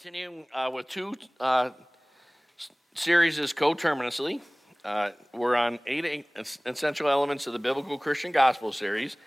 continuing uh, with two uh, series coterminously. Uh, we're on eight essential elements of the biblical Christian gospel series.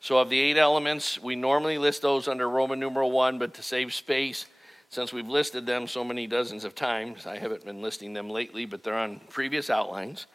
So, of the eight elements, we normally list those under Roman numeral one, but to save space, since we've listed them so many dozens of times, I haven't been listing them lately, but they're on previous outlines.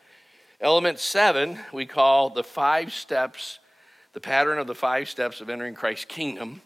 Element seven, we call the five steps, the pattern of the five steps of entering Christ's kingdom.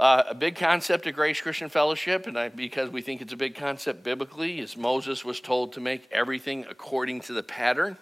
Uh, a big concept of Grace Christian Fellowship, and I, because we think it's a big concept biblically, is Moses was told to make everything according to the pattern.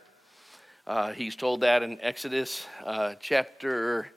Uh, he's told that in Exodus uh, chapter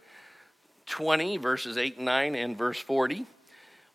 20, verses 8 and 9, and verse 40.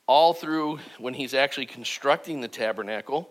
All through when he's actually constructing the tabernacle,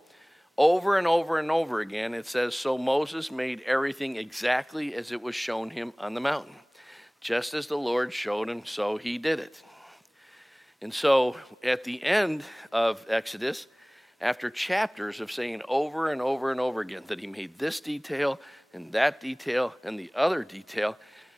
over and over and over again, it says, So Moses made everything exactly as it was shown him on the mountain. Just as the Lord showed him, so he did it. And so at the end of Exodus, after chapters of saying over and over and over again that he made this detail and that detail and the other detail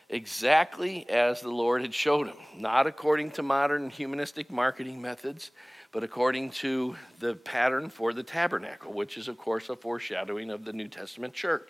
exactly as the Lord had showed him, not according to modern humanistic marketing methods, but according to the pattern for the tabernacle, which is, of course, a foreshadowing of the New Testament church.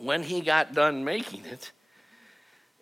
When he got done making it,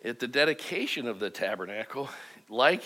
at the dedication of the tabernacle, like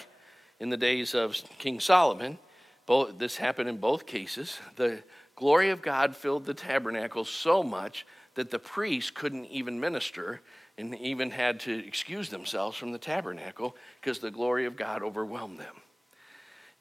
in the days of King Solomon. Both, this happened in both cases. The glory of God filled the tabernacle so much that the priests couldn't even minister and even had to excuse themselves from the tabernacle because the glory of God overwhelmed them.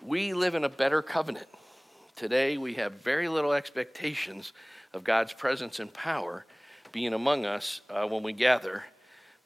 We live in a better covenant. Today, we have very little expectations of God's presence and power being among us uh, when we gather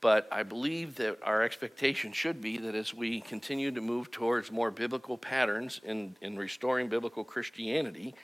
but I believe that our expectation should be that as we continue to move towards more biblical patterns in, in restoring biblical Christianity,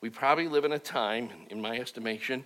we probably live in a time, in my estimation,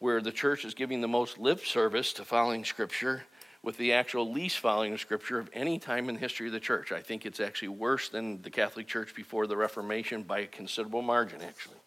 where the church is giving the most lip service to following Scripture with the actual least following of Scripture of any time in the history of the church. I think it's actually worse than the Catholic Church before the Reformation by a considerable margin, actually.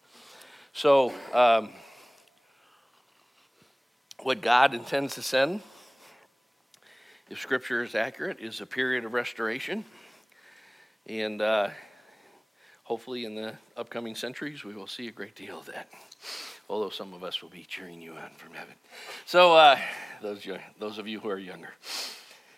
So, um, what God intends to send if Scripture is accurate, is a period of restoration. And uh, hopefully, in the upcoming centuries, we will see a great deal of that. Although some of us will be cheering you on from heaven. So, uh, those, those of you who are younger.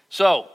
So,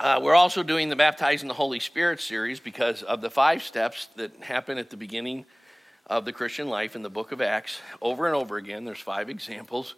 uh, we're also doing the Baptizing the Holy Spirit series because of the five steps that happen at the beginning of the Christian life in the book of Acts. Over and over again, there's five examples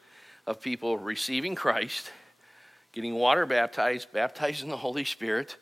of people receiving Christ getting water baptized, baptized in the Holy Spirit,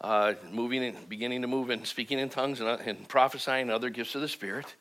uh, moving and beginning to move and speaking in tongues and, uh, and prophesying other gifts of the Spirit,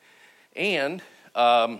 and um,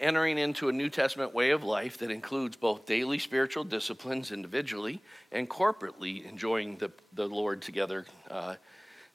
entering into a New Testament way of life that includes both daily spiritual disciplines individually and corporately enjoying the, the Lord together. Uh,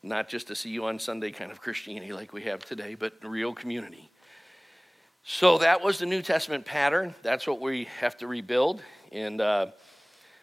not just to see you on Sunday kind of Christianity like we have today, but real community. So that was the New Testament pattern. That's what we have to rebuild. And uh,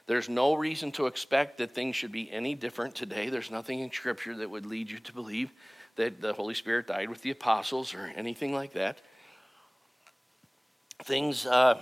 there's no reason to expect that things should be any different today. There's nothing in Scripture that would lead you to believe that the Holy Spirit died with the apostles or anything like that. Things uh,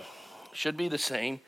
should be the same.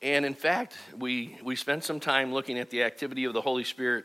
And in fact, we, we spent some time looking at the activity of the Holy Spirit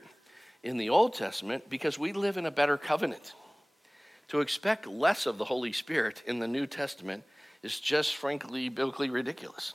in the Old Testament because we live in a better covenant. To expect less of the Holy Spirit in the New Testament is just frankly biblically ridiculous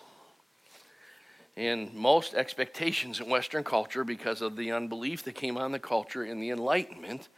and most expectations in Western culture because of the unbelief that came on the culture in the Enlightenment,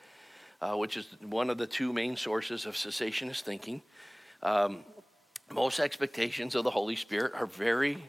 uh, which is one of the two main sources of cessationist thinking. Um, most expectations of the Holy Spirit are very,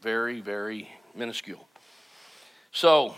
very, very minuscule. So,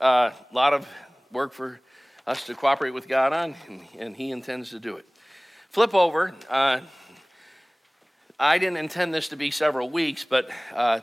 a uh, lot of work for us to cooperate with God on, and, and He intends to do it. Flip over. Uh, I didn't intend this to be several weeks, but uh,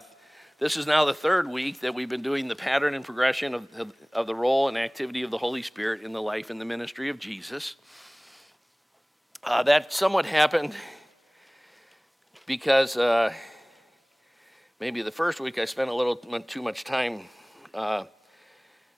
this is now the third week that we've been doing the pattern and progression of, of, the role and activity of the Holy Spirit in the life and the ministry of Jesus. Uh, that somewhat happened because uh, maybe the first week I spent a little too much time uh,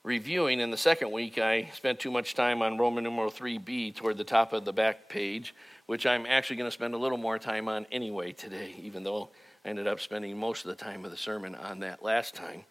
reviewing, and the second week I spent too much time on Roman numeral 3b toward the top of the back page, which I'm actually going to spend a little more time on anyway today, even though I ended up spending most of the time of the sermon on that last time.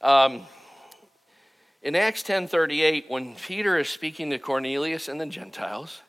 Um, In Acts 10:38, when Peter is speaking to Cornelius and the Gentiles,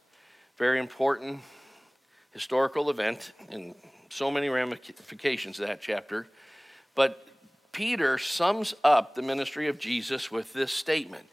very important historical event and so many ramifications of that chapter, but Peter sums up the ministry of Jesus with this statement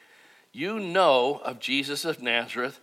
You know of Jesus of Nazareth,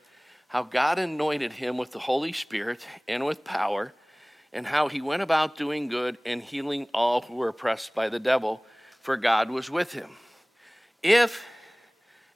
how God anointed him with the Holy Spirit and with power, and how he went about doing good and healing all who were oppressed by the devil, for God was with him. If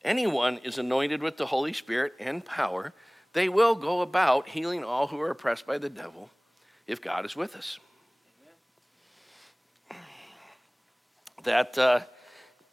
anyone is anointed with the Holy Spirit and power, they will go about healing all who are oppressed by the devil if God is with us. that uh,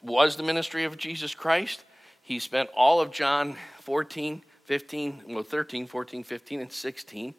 was the ministry of Jesus Christ. He spent all of John 14, 15, well, 13, 14, 15, and 16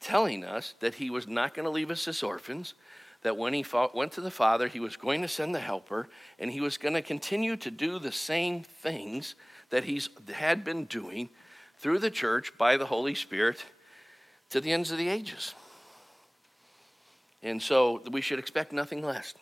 telling us that he was not going to leave us as orphans, that when he fought, went to the Father, he was going to send the Helper, and he was going to continue to do the same things that he had been doing through the church by the Holy Spirit to the ends of the ages. And so we should expect nothing less.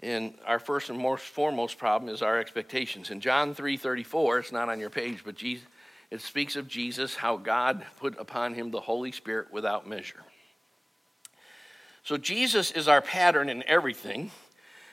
And our first and most foremost problem is our expectations. In John 3:34, it's not on your page, but Jesus, it speaks of Jesus, how God put upon him the Holy Spirit without measure. So Jesus is our pattern in everything.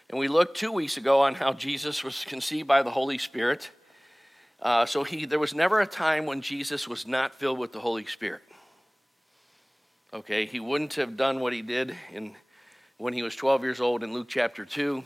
And we looked two weeks ago on how Jesus was conceived by the Holy Spirit. Uh, so he, there was never a time when Jesus was not filled with the Holy Spirit. Okay, he wouldn't have done what he did in when he was 12 years old in Luke chapter 2,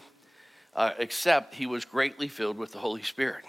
uh, except he was greatly filled with the Holy Spirit.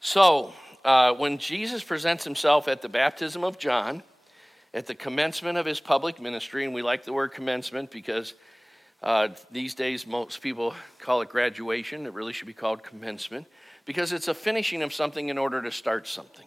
So, uh, when Jesus presents himself at the baptism of John, at the commencement of his public ministry, and we like the word commencement because uh, these days most people call it graduation. It really should be called commencement because it's a finishing of something in order to start something.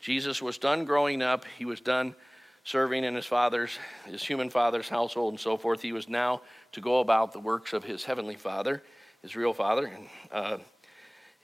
Jesus was done growing up, he was done serving in his father's, his human father's household and so forth. He was now to go about the works of his heavenly father, his real father, and, uh,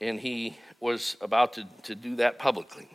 and he was about to, to do that publicly.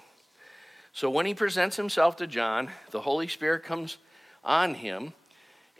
So when he presents himself to John, the Holy Spirit comes on him,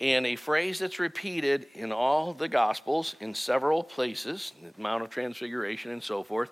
and a phrase that's repeated in all the Gospels in several places, the Mount of Transfiguration and so forth.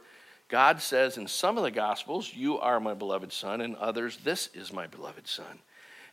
God says in some of the Gospels, You are my beloved Son, and others, This is my beloved Son.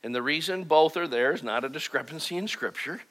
And the reason both are there is not a discrepancy in Scripture.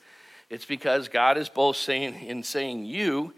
It's because God is both saying, in saying you,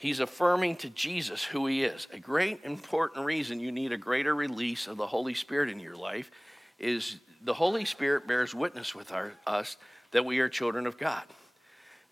He's affirming to Jesus who He is. A great important reason you need a greater release of the Holy Spirit in your life is the Holy Spirit bears witness with our, us that we are children of God.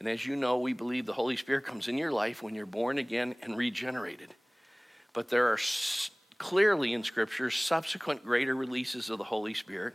And as you know, we believe the Holy Spirit comes in your life when you're born again and regenerated. But there are clearly in Scripture subsequent greater releases of the Holy Spirit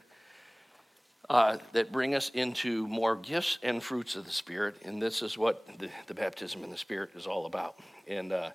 uh, that bring us into more gifts and fruits of the Spirit. And this is what the, the baptism in the Spirit is all about. And uh,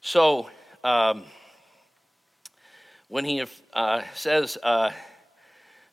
so um, when he uh, says, uh,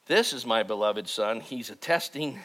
This is my beloved Son, he's attesting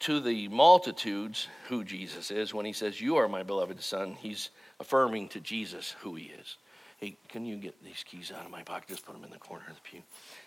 to the multitudes who Jesus is. When he says, You are my beloved Son, he's affirming to Jesus who he is. Hey, can you get these keys out of my pocket? Just put them in the corner of the pew.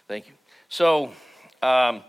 Thank you. So, um,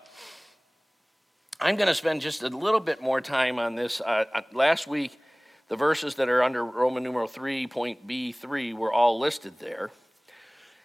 I'm going to spend just a little bit more time on this. Uh, uh, last week, the verses that are under Roman numeral 3.b3 were all listed there.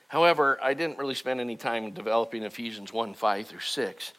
However, I didn't really spend any time developing Ephesians 1 5 through 6.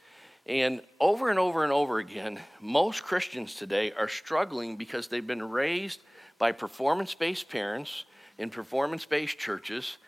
And over and over and over again, most Christians today are struggling because they've been raised by performance based parents in performance based churches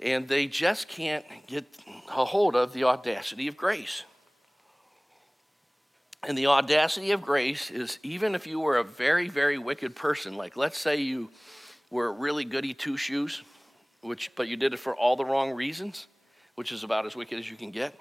and they just can't get a hold of the audacity of grace. And the audacity of grace is even if you were a very, very wicked person, like let's say you were really goody two shoes, which but you did it for all the wrong reasons, which is about as wicked as you can get.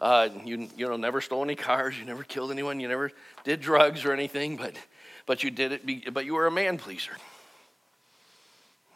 Uh, you you know never stole any cars, you never killed anyone, you never did drugs or anything, but but you did it. Be, but you were a man pleaser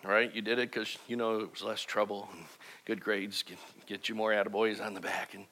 right? You did it because you know it was less trouble and good grades get, get you more attaboys on the back and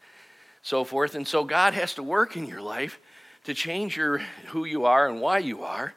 so forth. And so God has to work in your life to change your who you are and why you are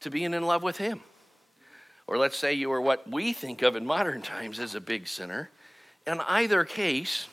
to being in love with Him. Or let's say you are what we think of in modern times as a big sinner. In either case,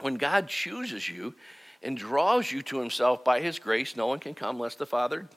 when God chooses you and draws you to himself by his grace. No one can come unless the Father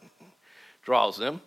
draws them.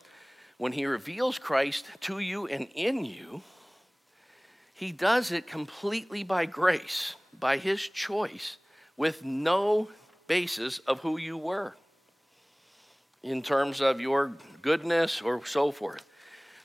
When he reveals Christ to you and in you, he does it completely by grace, by his choice, with no basis of who you were in terms of your goodness or so forth.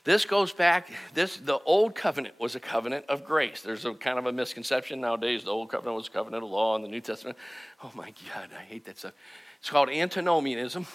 This goes back, this the old covenant was a covenant of grace. There's a kind of a misconception nowadays. The old covenant was a covenant of law, and the New Testament, oh my God, I hate that stuff. It's called antinomianism.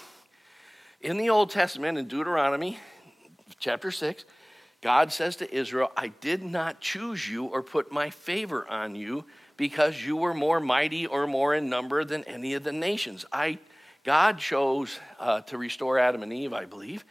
In the Old Testament, in Deuteronomy chapter 6, God says to Israel, I did not choose you or put my favor on you because you were more mighty or more in number than any of the nations. I, God chose uh, to restore Adam and Eve, I believe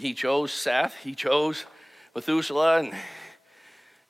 he chose Seth, he chose Methuselah and,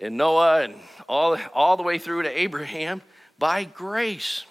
and Noah and all, all the way through to Abraham by grace.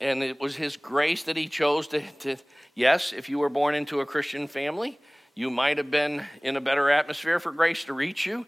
And it was his grace that he chose to, to, yes, if you were born into a Christian family, you might have been in a better atmosphere for grace to reach you.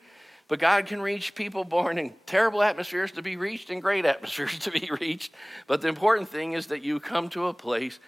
But God can reach people born in terrible atmospheres to be reached and great atmospheres to be reached. But the important thing is that you come to a place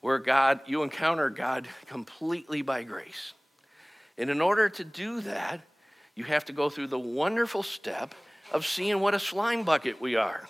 where God, you encounter God completely by grace. And in order to do that, you have to go through the wonderful step of seeing what a slime bucket we are.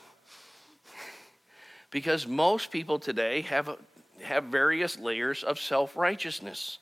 Because most people today have, have various layers of self righteousness,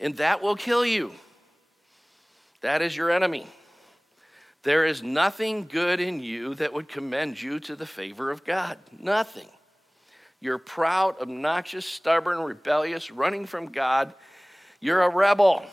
and that will kill you. That is your enemy. There is nothing good in you that would commend you to the favor of God. Nothing. You're proud, obnoxious, stubborn, rebellious, running from God. You're a rebel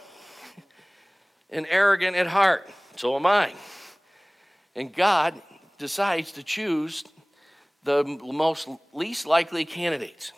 and arrogant at heart. So am I. And God decides to choose the most least likely candidates.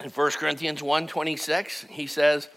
In 1 Corinthians 1:26, he says,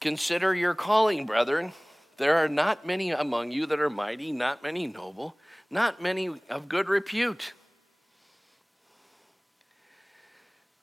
"Consider your calling, brethren. There are not many among you that are mighty, not many noble, not many of good repute."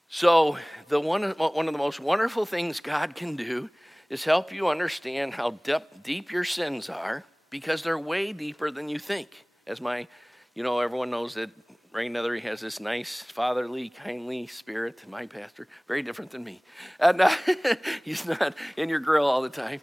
So, the one, one of the most wonderful things God can do is help you understand how deep, deep your sins are because they're way deeper than you think. As my, you know, everyone knows that Ray Nethery has this nice, fatherly, kindly spirit, my pastor, very different than me. And uh, he's not in your grill all the time.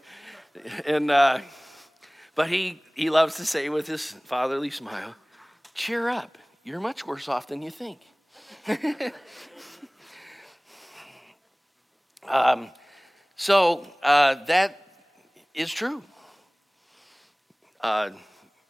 And, uh, but he, he loves to say with his fatherly smile, cheer up. You're much worse off than you think. Um, so uh, that is true.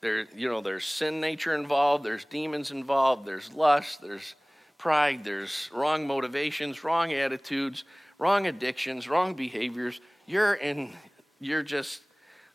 There, you know, there's sin nature involved. There's demons involved. There's lust. There's pride. There's wrong motivations, wrong attitudes, wrong addictions, wrong behaviors. You're in. You're just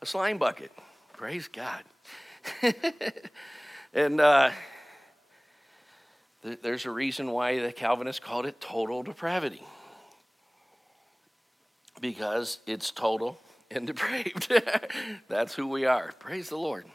a slime bucket. Praise God. and uh, th- there's a reason why the Calvinists called it total depravity because it's total and depraved. That's who we are. Praise the Lord.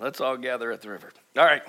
Let's all gather at the river. All right.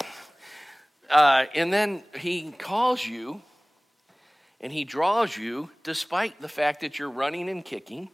Uh, and then he calls you and he draws you despite the fact that you're running and kicking,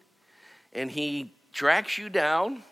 and he tracks you down.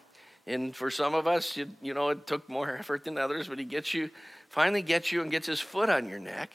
And for some of us, you, you know, it took more effort than others, but he gets you, finally gets you and gets his foot on your neck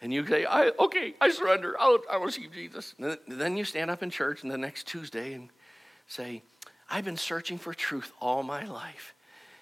and you say, I, okay, I surrender. I'll, I'll receive Jesus. And then you stand up in church and the next Tuesday and say, I've been searching for truth all my life.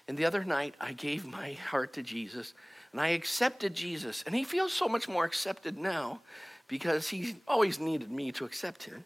And the other night, I gave my heart to Jesus and I accepted Jesus. And he feels so much more accepted now because he always needed me to accept him.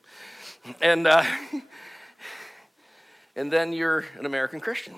And, uh, and then you're an American Christian,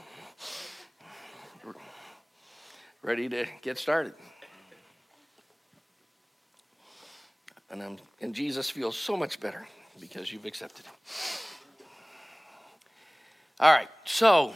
ready to get started. And, I'm, and Jesus feels so much better because you've accepted him. All right, so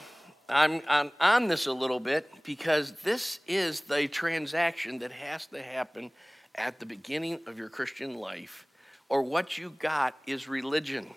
I'm, I'm on this a little bit because this is the transaction that has to happen at the beginning of your Christian life, or what you got is religion.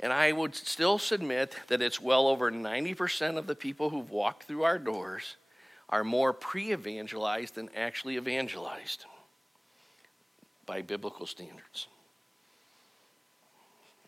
And I would still submit that it's well over 90% of the people who've walked through our doors are more pre evangelized than actually evangelized by biblical standards.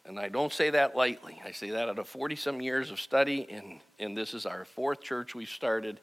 And I don't say that lightly. I say that out of 40 some years of study, and, and this is our fourth church we've started.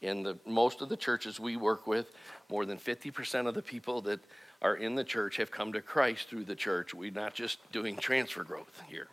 In the, most of the churches we work with, more than 50% of the people that are in the church have come to Christ through the church. We're not just doing transfer growth here.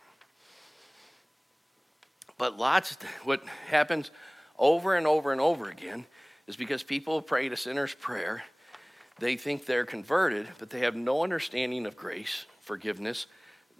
But lots, what happens over and over and over again is because people pray a sinner's prayer, they think they're converted, but they have no understanding of grace, forgiveness,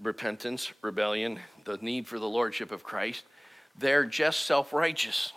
repentance, rebellion, the need for the lordship of Christ. They're just self righteous.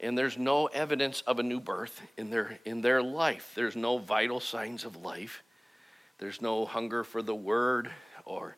And there's no evidence of a new birth in their, in their life. There's no vital signs of life. There's no hunger for the word or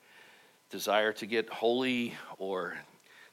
desire to get holy or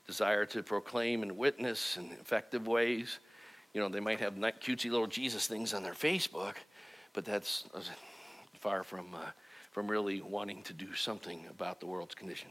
desire to proclaim and witness in effective ways. You know, they might have cutesy little Jesus things on their Facebook, but that's far from, uh, from really wanting to do something about the world's condition.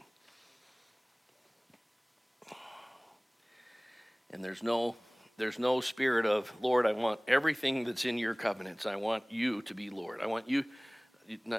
And there's no there's no spirit of lord i want everything that's in your covenants i want you to be lord i want you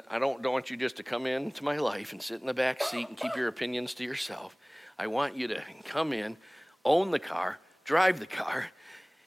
i don't, don't want you just to come into my life and sit in the back seat and keep your opinions to yourself I want you to come in, own the car, drive the car,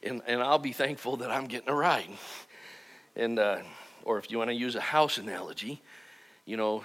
and, and I'll be thankful that I'm getting a ride. And, uh, or if you want to use a house analogy, you know,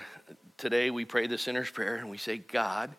today we pray the sinner's prayer and we say, God,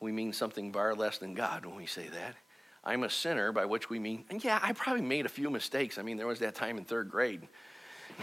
we mean something far less than God when we say that. I'm a sinner, by which we mean, yeah, I probably made a few mistakes. I mean, there was that time in third grade,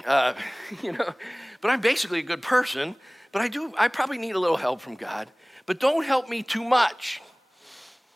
uh, you know, but I'm basically a good person. But I do, I probably need a little help from God but don't help me too much.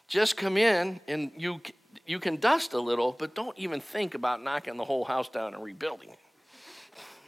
Just come in and you, you can dust a little, but don't even think about knocking the whole house down and rebuilding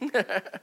it.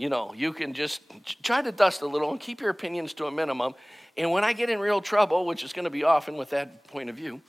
you know, you can just try to dust a little and keep your opinions to a minimum. And when I get in real trouble, which is going to be often with that point of view,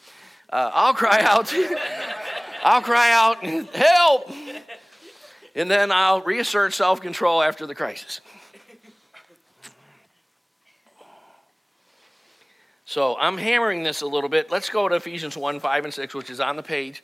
uh, I'll cry out. I'll cry out, help! And then I'll reassert self control after the crisis. So I'm hammering this a little bit. Let's go to Ephesians 1 5 and 6, which is on the page.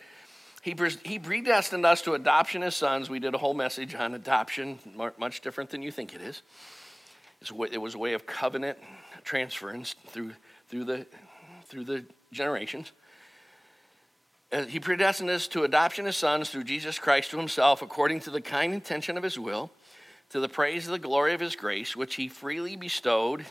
He, he predestined us to adoption as sons. We did a whole message on adoption, much different than you think it is. It was a way of covenant transference through, through, the, through the generations. Uh, he predestined us to adoption as sons through Jesus Christ to himself, according to the kind intention of his will, to the praise of the glory of his grace, which he freely bestowed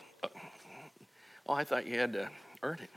Oh, I thought you had to earn it.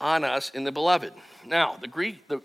On us in the beloved. Now, the Greek, the,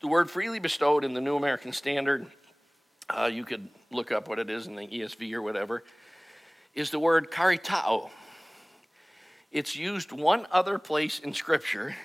the word freely bestowed in the New American Standard, uh, you could look up what it is in the ESV or whatever, is the word karitao. It's used one other place in Scripture,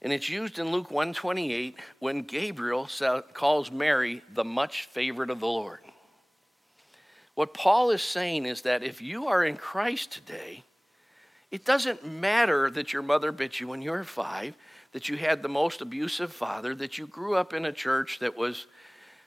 and it's used in Luke 128 when Gabriel calls Mary the much favored of the Lord. What Paul is saying is that if you are in Christ today, it doesn't matter that your mother bit you when you were five, that you had the most abusive father, that you grew up in a church that was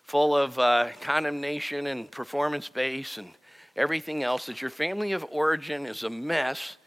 full of uh, condemnation and performance based and everything else, that your family of origin is a mess,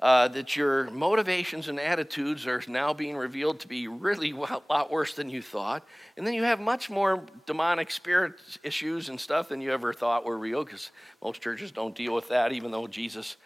uh, that your motivations and attitudes are now being revealed to be really a lot worse than you thought. And then you have much more demonic spirit issues and stuff than you ever thought were real, because most churches don't deal with that, even though Jesus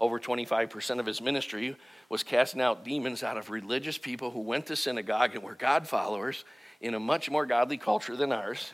over 25% of his ministry was casting out demons out of religious people who went to synagogue and were God followers in a much more godly culture than ours.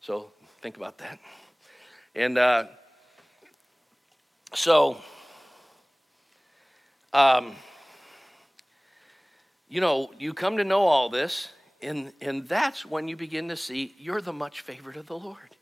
So think about that. And uh, so, um, you know, you come to know all this, and, and that's when you begin to see you're the much favored of the Lord.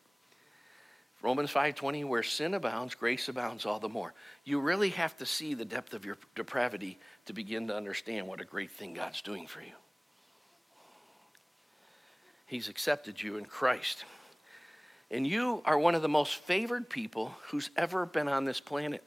Romans 5:20 where sin abounds grace abounds all the more. You really have to see the depth of your depravity to begin to understand what a great thing God's doing for you. He's accepted you in Christ. And you are one of the most favored people who's ever been on this planet.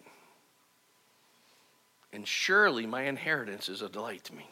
And surely my inheritance is a delight to me.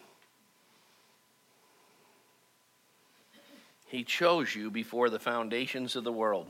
He chose you before the foundations of the world.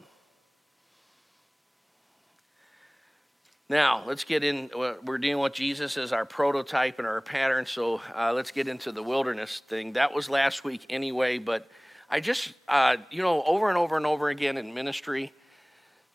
Now, let's get in. We're dealing with Jesus as our prototype and our pattern, so uh, let's get into the wilderness thing. That was last week anyway, but I just, uh, you know, over and over and over again in ministry,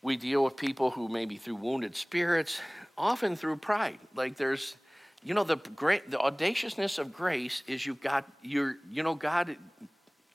We deal with people who maybe through wounded spirits, often through pride. Like there's, you know, the great, the audaciousness of grace is you've got your, you know, God.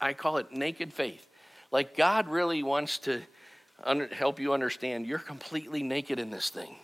I call it naked faith. Like God really wants to under, help you understand you're completely naked in this thing.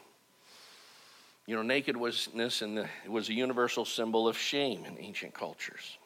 You know, nakedness and was a universal symbol of shame in ancient cultures.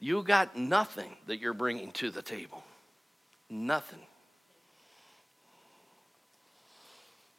You got nothing that you're bringing to the table. Nothing.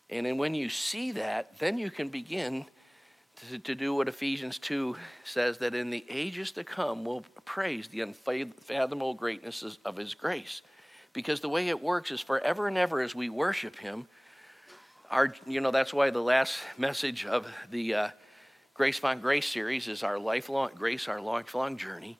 And then when you see that, then you can begin to, to, do what Ephesians 2 says that in the ages to come we'll praise the unfathomable greatness of his grace. Because the way it works is forever and ever as we worship him, our, you know, that's why the last message of the uh, Grace Upon Grace series is our lifelong grace, our lifelong journey.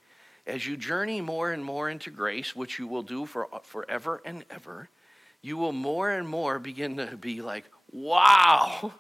As you journey more and more into grace, which you will do for forever and ever, you will more and more begin to be like, wow,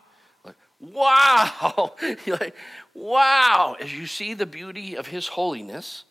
like, wow, like, wow, as you see the beauty of His holiness,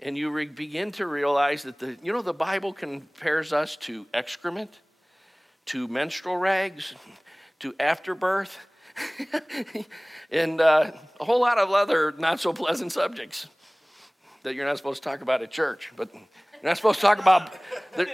and you re- begin to realize that the, you know, the Bible compares us to excrement to menstrual rags, to afterbirth, and uh, a whole lot of other not so pleasant subjects that you're not supposed to talk about at church. But you're not supposed to talk about.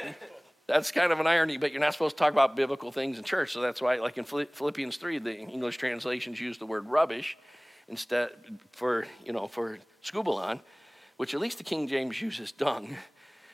That's kind of an irony, but you're not supposed to talk about biblical things in church. So that's why, like in Philippians 3, the English translations use the word rubbish instead for, you know, for skubalon, which at least the King James uses dung,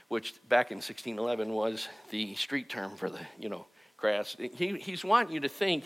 which back in 1611 was the street term for the, you know, He, he's wanting you to think,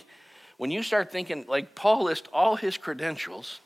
when you start thinking, like Paul lists all his credentials,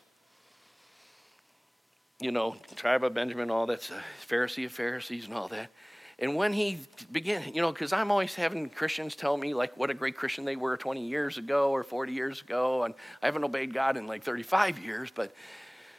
you know, tribe of Benjamin, all that's a Pharisee of Pharisees and all that. And when he began, you know, because I'm always having Christians tell me like what a great Christian they were 20 years ago or 40 years ago, and I haven't obeyed God in like 35 years, but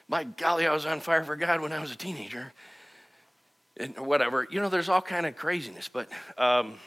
my golly, I was on fire for God when I was a teenager, and whatever. You know, there's all kind of craziness, but um,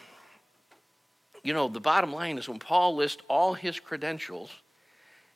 you know, the bottom line is when Paul lists all his credentials,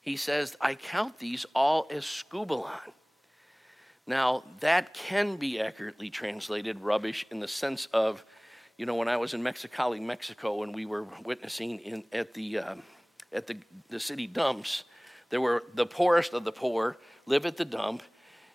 he says, I count these all as skubalon. Now, that can be accurately translated rubbish in the sense of, you know, when I was in Mexicali, Mexico, and we were witnessing in, at, the, uh, at the, the city dumps, there were the poorest of the poor live at the dump,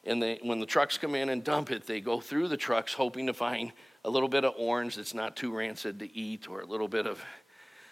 and they, when the trucks come in and dump it, they go through the trucks hoping to find a little bit of orange that's not too rancid to eat or a little bit of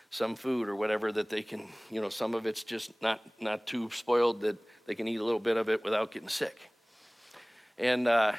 some food or whatever that they can, you know, some of it's just not, not too spoiled that they can eat a little bit of it without getting sick. And, uh,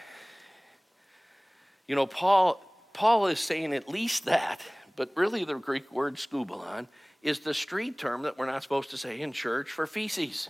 you know, Paul, Paul is saying at least that, but really the Greek word skubalon is the street term that we're not supposed to say in church for feces.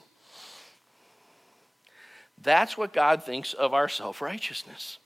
That's what God thinks of our self righteousness.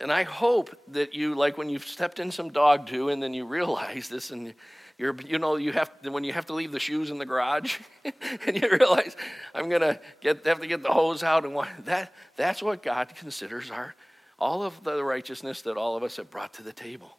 And I hope that you, like when you've stepped in some dog do, and then you realize this, and you're, you know, you have when you have to leave the shoes in the garage, and you realize I'm gonna get have to get the hose out, and what, that that's what God considers our all of the righteousness that all of us have brought to the table.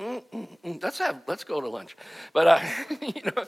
Mm-mm-mm. Let's have let's go to lunch, but uh, you know.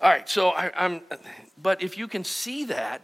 all right, so I, I'm, but if you can see that,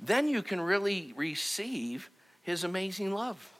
then you can really receive his amazing love.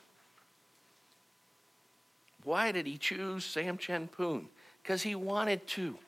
Why did he choose Sam Chen Poon? Because he wanted to.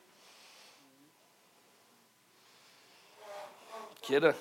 Kid, uh,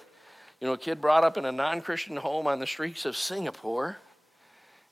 you know, a kid brought up in a non-Christian home on the streets of Singapore,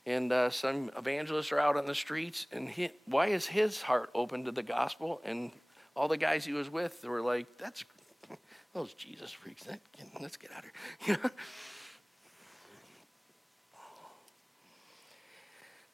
and uh, some evangelists are out on the streets. And he, why is his heart open to the gospel? And all the guys he was with were like, "That's those Jesus freaks. That, let's get out of here." You know.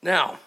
Now,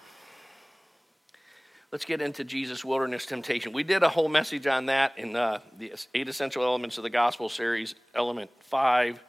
let's get into Jesus' wilderness temptation. We did a whole message on that in uh, the eight essential elements of the gospel series, element five,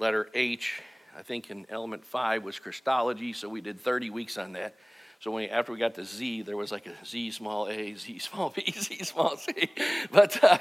letter H. I think in element five was Christology, so we did 30 weeks on that. So when, after we got to Z, there was like a Z small a, Z small b, Z small c. But uh,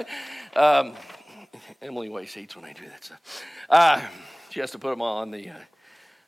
um, Emily Weiss hates when I do that stuff. Uh, she has to put them all on the, uh,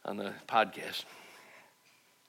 on the podcast.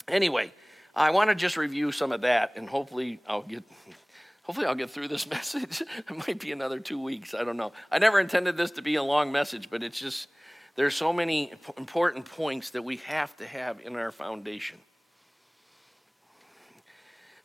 Anyway, I want to just review some of that, and hopefully I'll get. Hopefully, I'll get through this message. it might be another two weeks. I don't know. I never intended this to be a long message, but it's just, there's so many important points that we have to have in our foundation.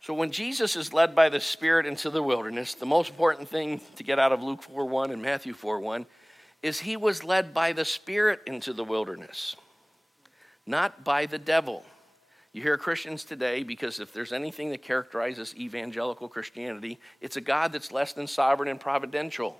So when Jesus is led by the Spirit into the wilderness, the most important thing to get out of Luke 4:1 and Matthew 4:1 is he was led by the Spirit into the wilderness, not by the devil. You hear Christians today because if there's anything that characterizes evangelical Christianity, it's a God that's less than sovereign and providential.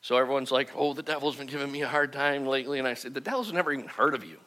So everyone's like, oh, the devil's been giving me a hard time lately. And I said, the devil's never even heard of you.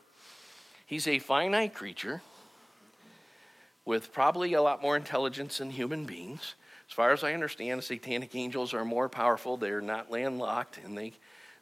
He's a finite creature with probably a lot more intelligence than human beings. As far as I understand, satanic angels are more powerful. They're not landlocked and they,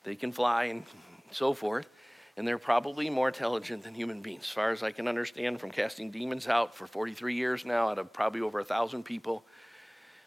they can fly and so forth. And they're probably more intelligent than human beings. As far as I can understand from casting demons out for 43 years now, out of probably over a thousand people,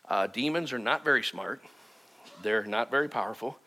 uh, demons are not very smart. They're not very powerful,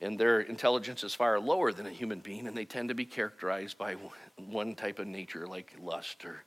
and their intelligence is far lower than a human being, and they tend to be characterized by one type of nature, like lust or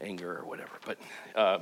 anger or whatever. But uh,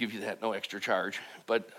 give you that no extra charge. But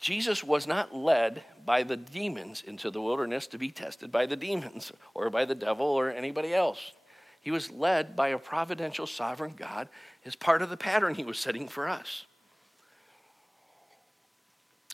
Jesus was not led by the demons into the wilderness to be tested by the demons or by the devil or anybody else. He was led by a providential sovereign God as part of the pattern he was setting for us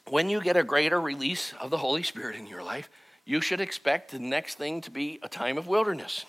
when you get a greater release of the Holy Spirit in your life, you should expect the next thing to be a time of wilderness.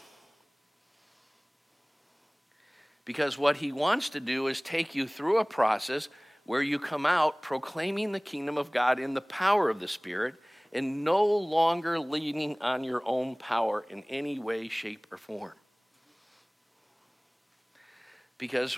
Because what he wants to do is take you through a process where you come out proclaiming the kingdom of God in the power of the Spirit and no longer leaning on your own power in any way, shape, or form. Because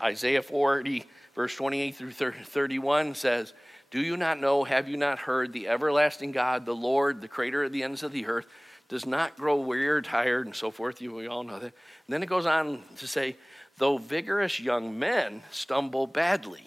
Isaiah 40, verse 28 through 31 says, do you not know, have you not heard, the everlasting God, the Lord, the creator of the ends of the earth, does not grow weary or tired, and so forth. You, we all know that. And then it goes on to say, though vigorous young men stumble badly.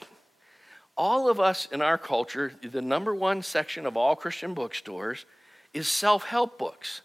All of us in our culture, the number one section of all Christian bookstores is self help books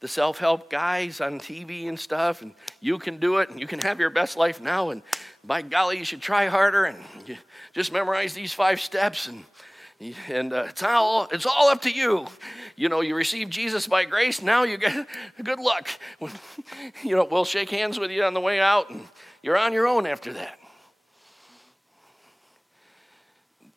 the self help guys on TV and stuff, and you can do it, and you can have your best life now, and by golly, you should try harder, and just memorize these five steps, and and uh, it's all it's all up to you. You know, you receive Jesus by grace. Now you get good luck. You know, we'll shake hands with you on the way out, and you're on your own after that.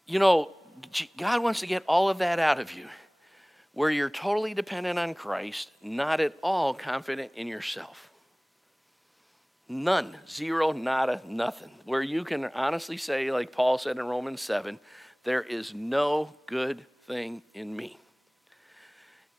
You know, God wants to get all of that out of you where you're totally dependent on Christ, not at all confident in yourself. None, zero, nada, nothing. Where you can honestly say, like Paul said in Romans 7, there is no good thing in me.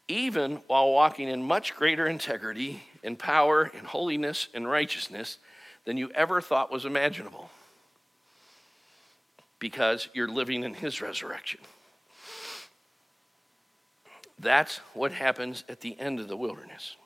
Even while walking in much greater integrity and power and holiness and righteousness than you ever thought was imaginable, because you're living in his resurrection. That's what happens at the end of the wilderness.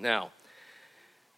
Now,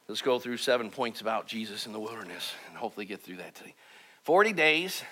let's go through seven points about Jesus in the wilderness and hopefully get through that today. 40 days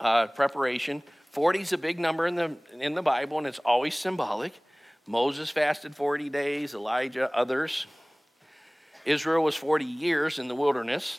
uh, preparation. 40 is a big number in the, in the Bible and it's always symbolic. Moses fasted 40 days, Elijah, others. Israel was 40 years in the wilderness.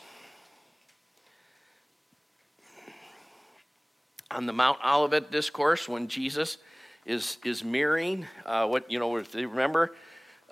On the Mount Olivet discourse, when Jesus is, is mirroring uh, what, you know, if they remember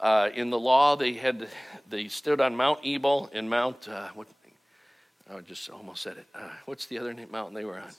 uh, in the law, they had, they stood on Mount Ebal and Mount, uh, what, I just almost said it. Uh, what's the other mountain they were on?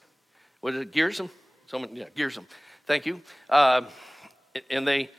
Was it Gerizim? Someone, yeah, Gerizim. Thank you. Um, and they,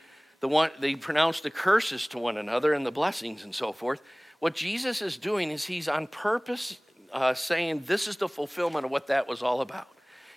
the one, they pronounced the curses to one another and the blessings and so forth. What Jesus is doing is he's on purpose uh, saying this is the fulfillment of what that was all about.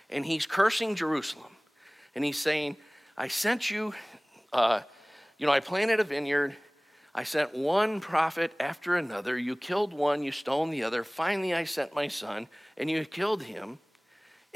And he's cursing Jerusalem. And he's saying, I sent you, uh, you know, I planted a vineyard. I sent one prophet after another. You killed one, you stoned the other. Finally, I sent my son, and you killed him.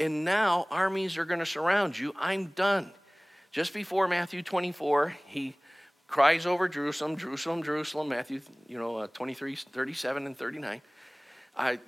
And now armies are going to surround you. I'm done. Just before Matthew 24, he cries over Jerusalem, Jerusalem, Jerusalem, Matthew, you know, uh, 23, 37, and 39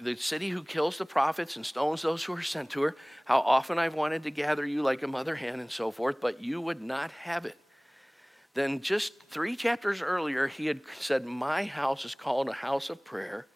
the city who kills the prophets and stones those who are sent to her. How often I've wanted to gather you like a mother hen and so forth, but you would not have it. Then, just three chapters earlier, he had said, My house is called a house of prayer.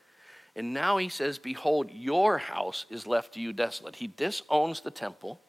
And now he says, Behold, your house is left to you desolate. He disowns the temple,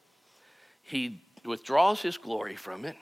he withdraws his glory from it.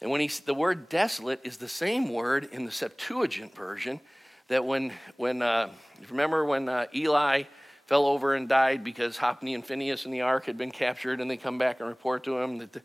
And when he, the word desolate is the same word in the Septuagint version that when, when uh, remember when uh, Eli fell over and died because Hophni and Phinehas in the ark had been captured, and they come back and report to him that the,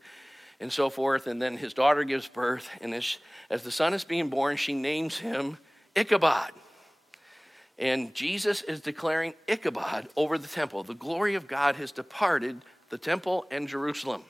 and so forth. And then his daughter gives birth, and as, as the son is being born, she names him Ichabod. And Jesus is declaring Ichabod over the temple. The glory of God has departed the temple and Jerusalem.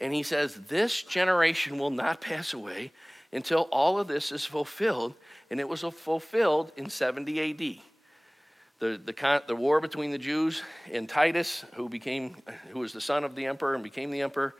And he says, This generation will not pass away until all of this is fulfilled. And it was fulfilled in 70 AD the, the, the war between the Jews and Titus, who, became, who was the son of the emperor and became the emperor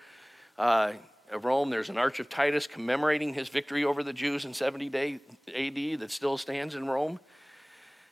uh, of Rome. There's an Arch of Titus commemorating his victory over the Jews in 70 day AD that still stands in Rome.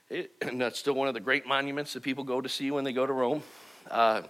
It, and that's still one of the great monuments that people go to see when they go to Rome. Uh,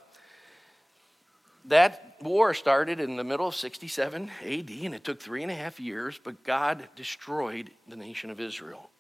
that war started in the middle of 67 AD, and it took three and a half years, but God destroyed the nation of Israel.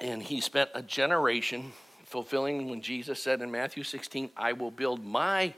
And he spent a generation fulfilling when Jesus said in Matthew 16, I will build my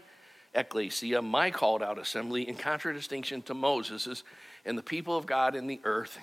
ecclesia, my called out assembly, in contradistinction to Moses's, and the people of God in the earth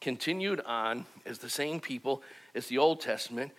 continued on as the same people as the Old Testament,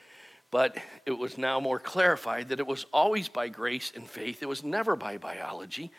but it was now more clarified that it was always by grace and faith, it was never by biology.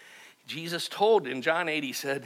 Jesus told in John 8, he said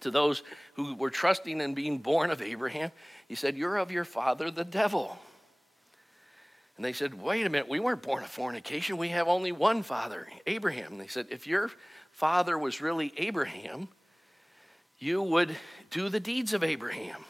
to those who were trusting in being born of Abraham, he said, You're of your father, the devil. And they said, Wait a minute, we weren't born of fornication. We have only one father, Abraham. And they said, If your father was really Abraham, you would do the deeds of Abraham.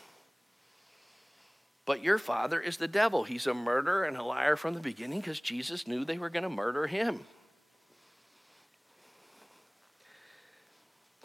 But your father is the devil. He's a murderer and a liar from the beginning because Jesus knew they were going to murder him.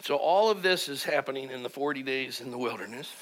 So, all of this is happening in the 40 days in the wilderness.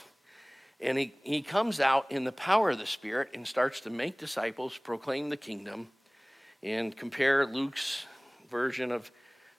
And he, he comes out in the power of the Spirit and starts to make disciples, proclaim the kingdom, and compare Luke's version of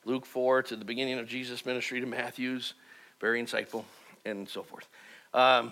Luke 4 to the beginning of Jesus' ministry to Matthew's. Very insightful, and so forth. Um,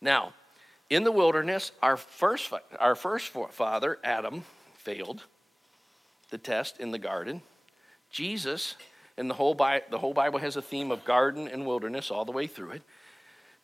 now, in the wilderness, our first, our first father, Adam, failed the test in the garden. Jesus and the whole, Bi- the whole Bible has a theme of garden and wilderness all the way through it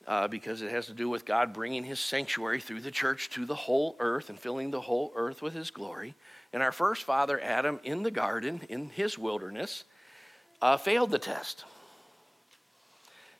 uh, because it has to do with God bringing his sanctuary through the church to the whole earth and filling the whole earth with his glory. And our first father, Adam, in the garden, in his wilderness, uh, failed the test.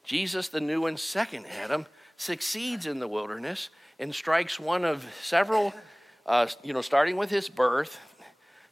Jesus, the new and second Adam, succeeds in the wilderness and strikes one of several, uh, you know, starting with his birth,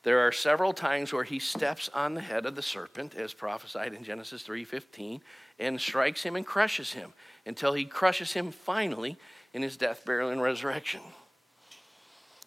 there are several times where he steps on the head of the serpent, as prophesied in Genesis 3:15, and strikes him and crushes him until he crushes him finally in his death, burial, and resurrection.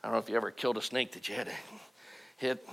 I don't know if you ever killed a snake that you had to hit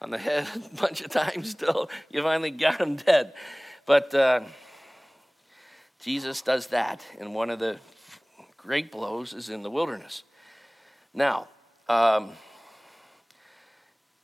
on the head a bunch of times till you finally got him dead. But uh, Jesus does that, and one of the great blows is in the wilderness. Now, um,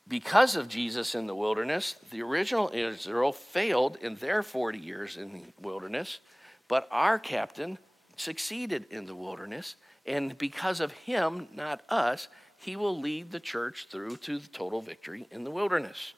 because of Jesus in the wilderness, the original Israel failed in their 40 years in the wilderness, but our captain succeeded in the wilderness. And because of him, not us, he will lead the church through to the total victory in the wilderness.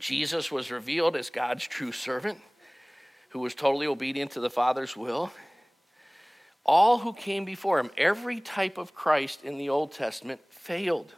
Jesus was revealed as God's true servant who was totally obedient to the Father's will. All who came before him, every type of Christ in the Old Testament, failed.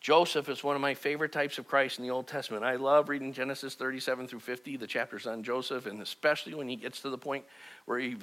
Joseph is one of my favorite types of Christ in the Old Testament. I love reading Genesis 37 through 50, the chapters on Joseph, and especially when he gets to the point where he,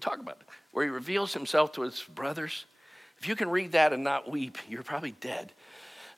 talk about it, where he reveals himself to his brothers. If you can read that and not weep, you're probably dead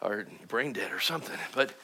or brain dead or something. But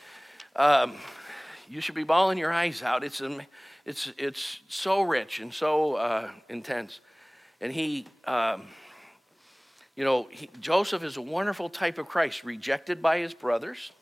um, you should be bawling your eyes out. It's, it's, it's so rich and so uh, intense. And he. Um, you know, he, Joseph is a wonderful type of Christ, rejected by his brothers.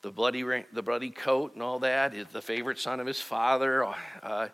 The bloody, the bloody coat and all that is the favorite son of his father. Uh,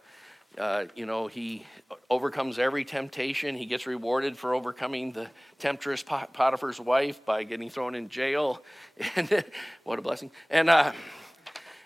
uh, you know, he overcomes every temptation. He gets rewarded for overcoming the temptress Potiphar's wife by getting thrown in jail. And what a blessing. And, uh,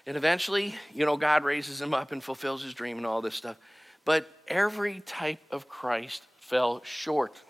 and eventually, you know, God raises him up and fulfills his dream and all this stuff. But every type of Christ fell short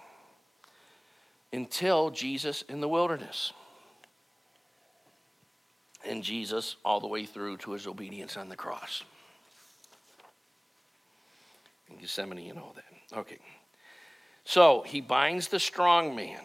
until Jesus in the wilderness. and Jesus all the way through to his obedience on the cross. In Gethsemane and all that. Okay. So he binds the strong man.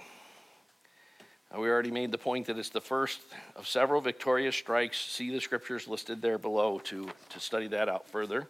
Now, we already made the point that it's the first of several victorious strikes. See the scriptures listed there below to, to study that out further.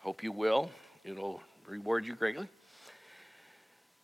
Hope you will. It'll reward you greatly.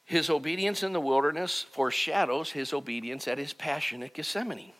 His obedience in the wilderness foreshadows his obedience at his passion at Gethsemane,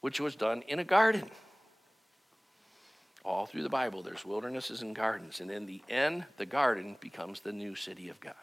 which was done in a garden. All through the Bible, there's wildernesses and gardens, and in the end, the garden becomes the new city of God.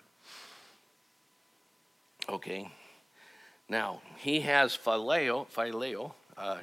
Okay. Now, he has phileo, phileo uh,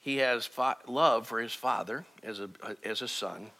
he has love for his father as a, as a son,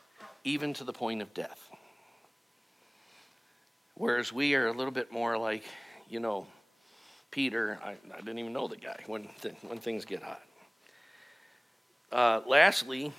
even to the point of death. Whereas we are a little bit more like, you know, Peter, I, I didn't even know the guy when, th- when things get hot. Uh, lastly,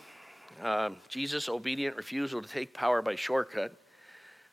uh, Jesus' obedient refusal to take power by shortcut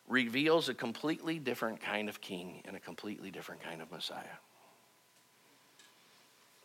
reveals a completely different kind of king and a completely different kind of Messiah.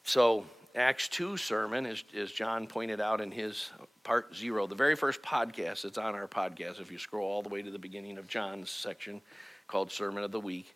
So, Acts 2 sermon, as, as John pointed out in his part zero, the very first podcast that's on our podcast, if you scroll all the way to the beginning of John's section called Sermon of the Week,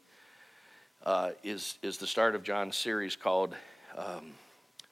uh, is, is the start of John's series called um,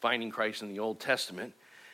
Finding Christ in the Old Testament.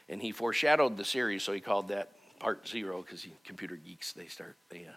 And he foreshadowed the series, so he called that part zero because computer geeks, they start, they, uh,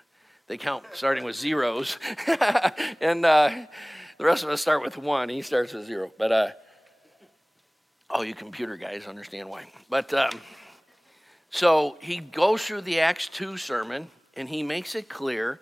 they count starting with zeros. and uh, the rest of us start with one. He starts with zero. But uh, all you computer guys understand why. But um, so he goes through the Acts 2 sermon and he makes it clear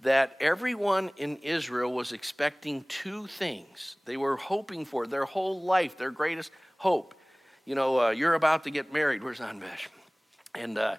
that everyone in Israel was expecting two things. They were hoping for their whole life, their greatest hope. You know, uh, you're about to get married. Where's Anvesh? And uh,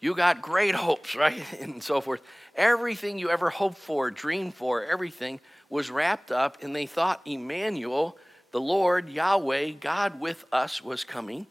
you got great hopes, right? and so forth. Everything you ever hoped for, dreamed for, everything was wrapped up, and they thought Emmanuel, the Lord, Yahweh, God with us, was coming.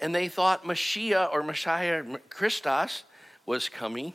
And they thought Messiah or Messiah Christos was coming.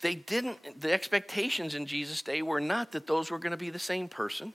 They didn't, the expectations in Jesus' day were not that those were going to be the same person.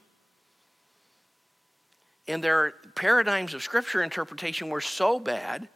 And their paradigms of scripture interpretation were so bad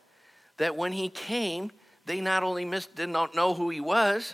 that when he came, they not only missed, did not know who he was,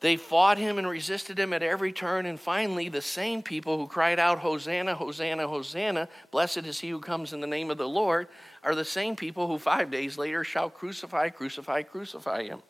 they fought him and resisted him at every turn. And finally, the same people who cried out, Hosanna, Hosanna, Hosanna, blessed is he who comes in the name of the Lord, are the same people who five days later shout, Crucify, crucify, crucify him.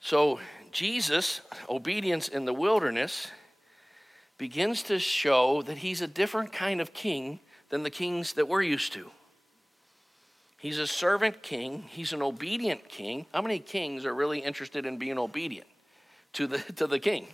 So, Jesus' obedience in the wilderness begins to show that he's a different kind of king than the kings that we're used to. He's a servant king, he's an obedient king. How many kings are really interested in being obedient to the, to the king?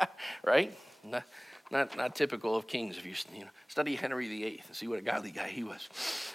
right? Not, not, not typical of kings. If you, you know, study Henry VIII and see what a godly guy he was.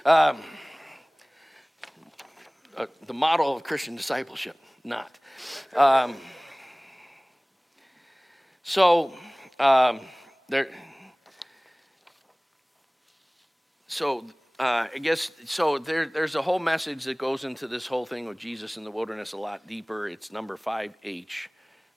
Um, uh, the model of Christian discipleship, not. Um, so, um, there. So uh, I guess so. There, there's a whole message that goes into this whole thing with Jesus in the wilderness a lot deeper. It's number five H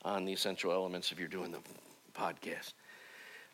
on the essential elements if you're doing the podcast.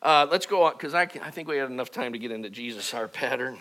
Uh, let's go on because I, I think we had enough time to get into Jesus, our pattern.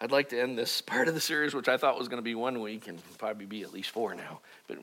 I'd like to end this part of the series, which I thought was going to be one week and probably be at least four now, but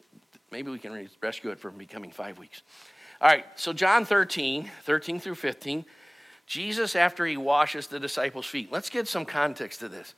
maybe we can rescue it from becoming five weeks. All right, so John 13, 13 through 15, Jesus after he washes the disciples' feet. Let's get some context to this.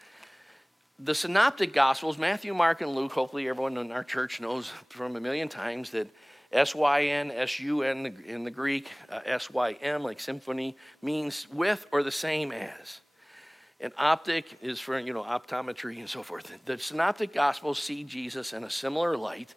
The synoptic gospels, Matthew, Mark, and Luke, hopefully everyone in our church knows from a million times that S Y N, S U N in the Greek, uh, S Y M, like symphony, means with or the same as. And optic is for, you know, optometry and so forth. The synoptic gospels see Jesus in a similar light,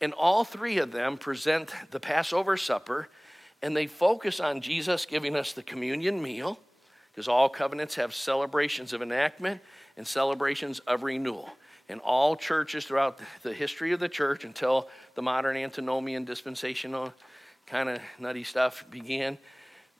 and all three of them present the Passover supper, and they focus on Jesus giving us the communion meal, because all covenants have celebrations of enactment and celebrations of renewal. And all churches throughout the history of the church until the modern antinomian dispensational kind of nutty stuff began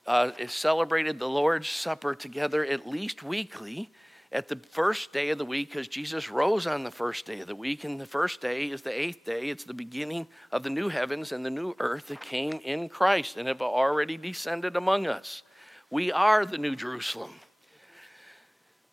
uh, celebrated the Lord's Supper together at least weekly at the first day of the week because Jesus rose on the first day of the week, and the first day is the eighth day. It's the beginning of the new heavens and the new earth that came in Christ and have already descended among us. We are the new Jerusalem.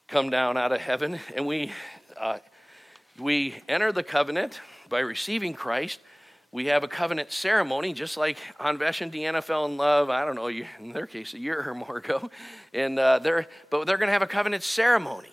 come down out of heaven, and we, uh, we enter the covenant by receiving Christ. We have a covenant ceremony, just like Anvesh and Deanna fell in love, I don't know, in their case, a year or more ago. And uh, they're, but they're going to have a covenant ceremony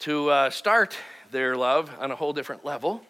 to uh, start their love on a whole different level.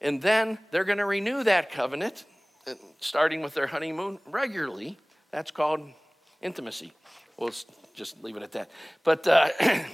And then they're going to renew that covenant, uh, starting with their honeymoon regularly. That's called intimacy. We'll just leave it at that. But uh,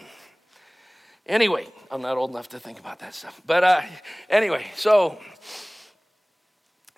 anyway, I'm not old enough to think about that stuff. But uh, anyway, so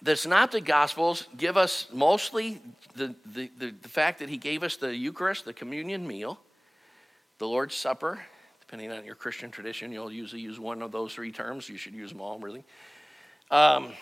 the Synoptic Gospels give us mostly the, the, the, the fact that he gave us the Eucharist, the communion meal, the Lord's Supper. Depending on your Christian tradition, you'll usually use one of those three terms. You should use them all, really. Um,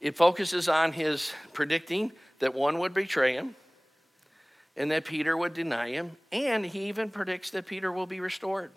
it focuses on his predicting that one would betray him and that Peter would deny him, and he even predicts that Peter will be restored.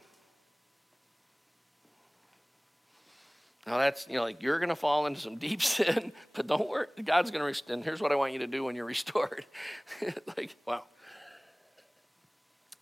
Now that's you know like you're going to fall into some deep sin, but don't worry, God's going to rest- and here's what I want you to do when you're restored. like wow,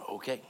okay,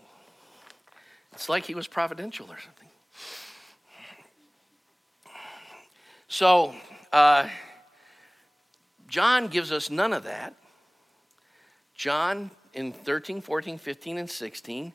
it's like he was providential or something. So uh, John gives us none of that. John in 13, 14, 15, and 16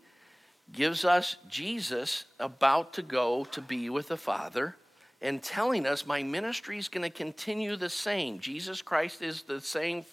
gives us Jesus about to go to be with the Father and telling us my ministry is going to continue the same. Jesus Christ is the same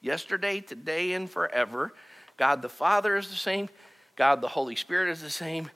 yesterday, today, and forever. God the Father is the same. God the Holy Spirit is the same.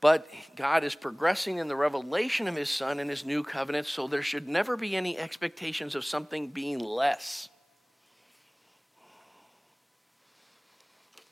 But God is progressing in the revelation of His Son in His new covenant, so there should never be any expectations of something being less.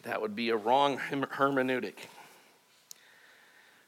That would be a wrong hermeneutic.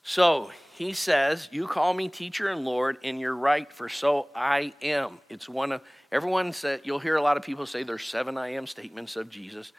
So he says, You call me teacher and Lord, and you're right, for so I am. It's one of, everyone said, you'll hear a lot of people say there's seven I am statements of Jesus.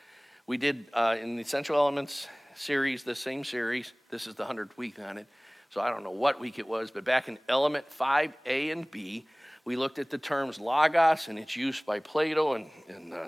We did uh, in the Essential Elements series, the same series. This is the 100th week on it. So I don't know what week it was, but back in element 5A and B, we looked at the terms logos and its use by Plato and, and uh,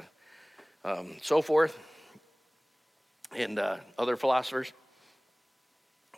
um, so forth and uh, other philosophers,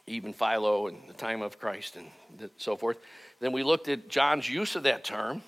even Philo and the time of Christ and so forth. Then we looked at John's use of that term,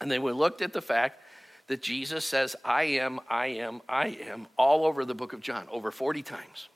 and then we looked at the fact that Jesus says, I am, I am, I am, all over the book of John, over 40 times.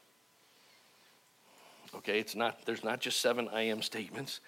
Okay, it's not, there's not just seven I am statements.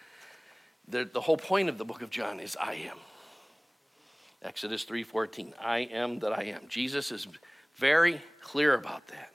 The, the whole point of the book of John is I am. Exodus 3:14. I am that I am. Jesus is very clear about that.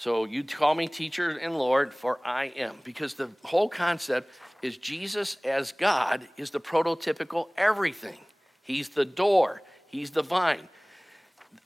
So you call me teacher and Lord, for I am. Because the whole concept is Jesus as God is the prototypical everything. He's the door, He's the vine.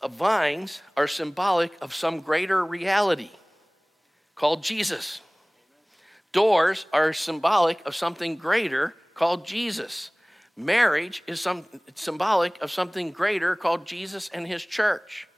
Uh, vines are symbolic of some greater reality called Jesus. Doors are symbolic of something greater called Jesus. Marriage is some, symbolic of something greater called Jesus and his church.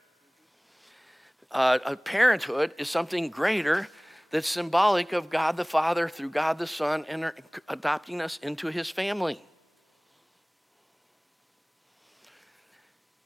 Uh, parenthood is something greater that's symbolic of God the Father through God the Son and adopting us into his family.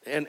And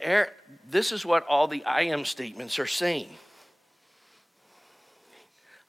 this is what all the I am statements are saying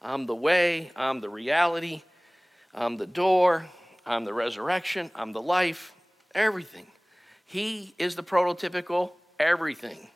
I'm the way, I'm the reality, I'm the door, I'm the resurrection, I'm the life, everything. He is the prototypical everything.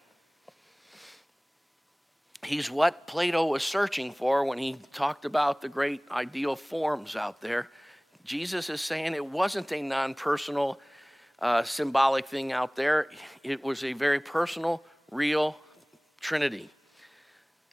He's what Plato was searching for when he talked about the great ideal forms out there. Jesus is saying it wasn't a non personal, uh, symbolic thing out there, it was a very personal, real Trinity.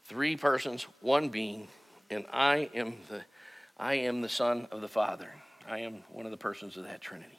Three persons, one being, and I am the, I am the Son of the Father. I am one of the persons of that Trinity.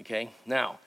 Okay? Now,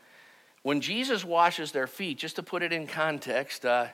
when Jesus washes their feet, just to put it in context, uh,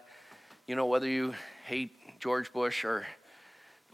you know, whether you hate George Bush or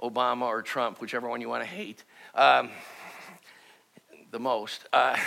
Obama or Trump, whichever one you want to hate, um, the most, uh,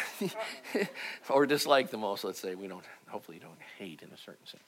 or dislike the most, let's say. We don't, hopefully, you don't hate in a certain sense.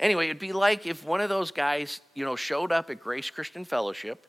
Anyway, it'd be like if one of those guys, you know, showed up at Grace Christian Fellowship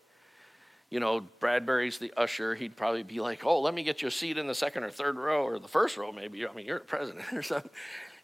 you know, Bradbury's the usher, he'd probably be like, oh, let me get you a seat in the second or third row or the first row, maybe. I mean, you're the president or something.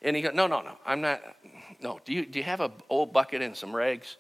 And he goes, No, no, no, I'm not. No, do you, do you have an old bucket and some rags?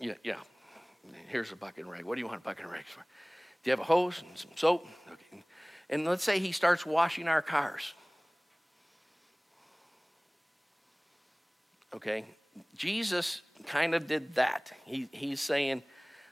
Yeah, yeah. Here's a bucket and rag. What do you want a bucket and rags for? Do you have a hose and some soap? Okay. And let's say he starts washing our cars. Okay? Jesus kind of did that. He, he's saying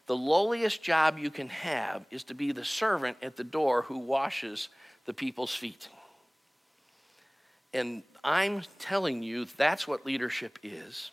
the lowliest job you can have is to be the servant at the door who washes the people's feet. And I'm telling you, that's what leadership is.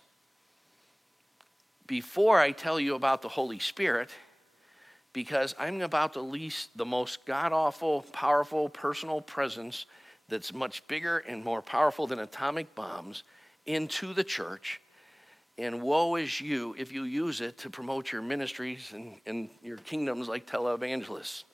Before I tell you about the Holy Spirit, because I'm about to lease the most god awful, powerful personal presence that's much bigger and more powerful than atomic bombs into the church. And woe is you if you use it to promote your ministries and, and your kingdoms like televangelists.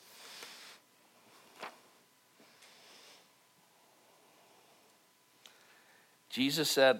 Jesus said,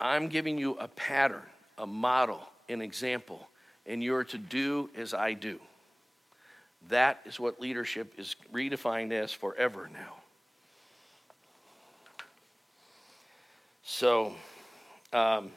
I'm giving you a pattern, a model, an example, and you're to do as I do. That is what leadership is redefined as forever now. So, um,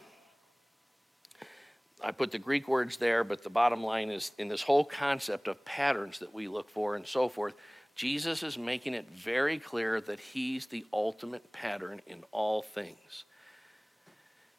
I put the Greek words there, but the bottom line is in this whole concept of patterns that we look for and so forth, Jesus is making it very clear that he's the ultimate pattern in all things.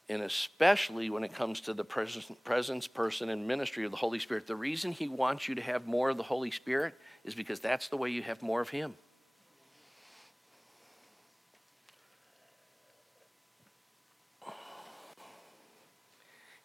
And especially when it comes to the presence, person, and ministry of the Holy Spirit. The reason he wants you to have more of the Holy Spirit is because that's the way you have more of him.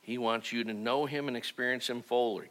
He wants you to know him and experience him fully.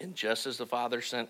And just as the Father sent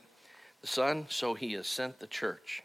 the Son, so he has sent the church.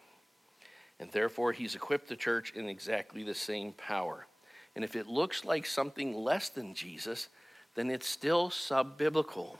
And therefore, he's equipped the church in exactly the same power. And if it looks like something less than Jesus, then it's still sub biblical.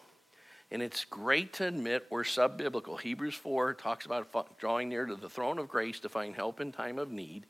And it's great to admit we're sub biblical. Hebrews 4 talks about drawing near to the throne of grace to find help in time of need.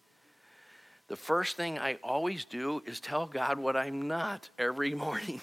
The first thing I always do is tell God what I'm not every morning.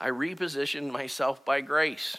I reposition myself by grace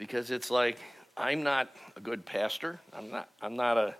because it's like I'm not a good pastor. I'm not. I'm not a.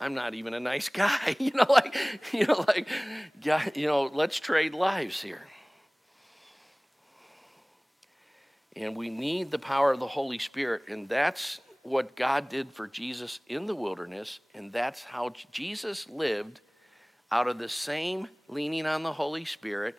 I'm not even a nice guy. You know, like you know, like, you know. Let's trade lives here. And we need the power of the Holy Spirit, and that's what God did for Jesus in the wilderness, and that's how Jesus lived out of the same leaning on the Holy Spirit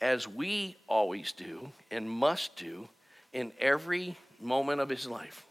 as we always do and must do in every moment of his life.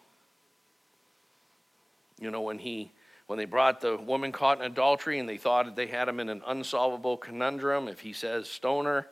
You know, when he when they brought the woman caught in adultery and they thought they had him in an unsolvable conundrum, if he says stoner,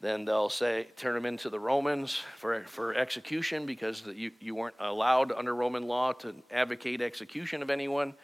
then they'll say turn him into the Romans for, for execution because you, you weren't allowed under Roman law to advocate execution of anyone.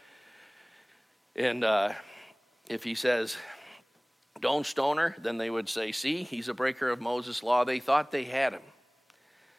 And uh, if he says don't stone her, then they would say, see, he's a breaker of Moses' law. They thought they had him.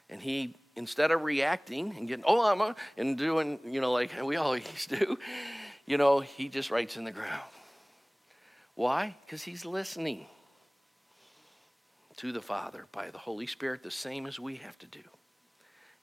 And he instead of reacting and getting, oh, I'm a, and doing, you know, like we always do, you know, he just writes in the ground. Why? Because he's listening to the Father by the Holy Spirit, the same as we have to do.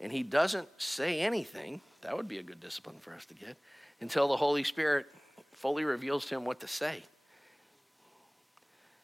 And he doesn't say anything, that would be a good discipline for us to get, until the Holy Spirit fully reveals to him what to say.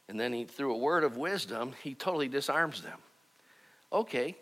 And then he, through a word of wisdom, he totally disarms them. Okay,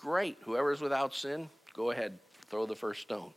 great. Whoever's without sin, go ahead, throw the first stone.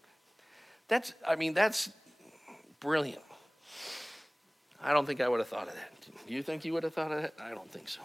That's, I mean, that's brilliant. I don't think I would have thought of that. Do you think you would have thought of that? I don't think so.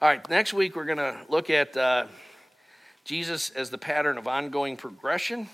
All right, next week we're going to look at uh, Jesus as the pattern of ongoing progression.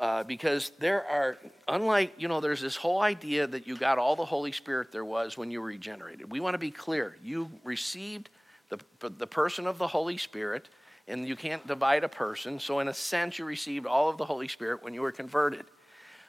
Uh, because there are, unlike, you know, there's this whole idea that you got all the Holy Spirit there was when you were regenerated. We want to be clear. You received the, the person of the Holy Spirit, and you can't divide a person. So, in a sense, you received all of the Holy Spirit when you were converted.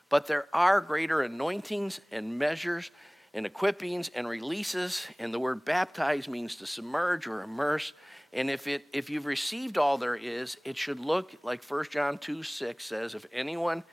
But there are greater anointings and measures and equippings and releases, and the word baptize means to submerge or immerse. And if, it, if you've received all there is, it should look like 1 John 2 6 says, if anyone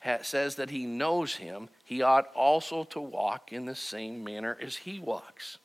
ha- says that he knows him, he ought also to walk in the same manner as he walks.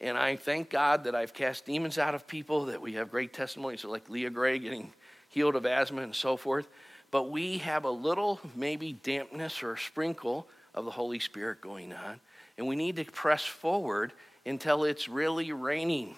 And I thank God that I've cast demons out of people, that we have great testimonies, like Leah Gray getting healed of asthma and so forth. but we have a little maybe dampness or sprinkle of the Holy Spirit going on, and we need to press forward until it's really raining.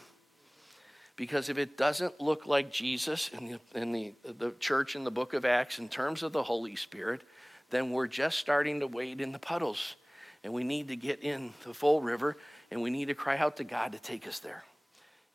Because if it doesn't look like Jesus in the, in the, the church in the book of Acts in terms of the Holy Spirit, then we're just starting to wade in the puddles. And we need to get in the full river and we need to cry out to God to take us there.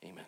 Amen.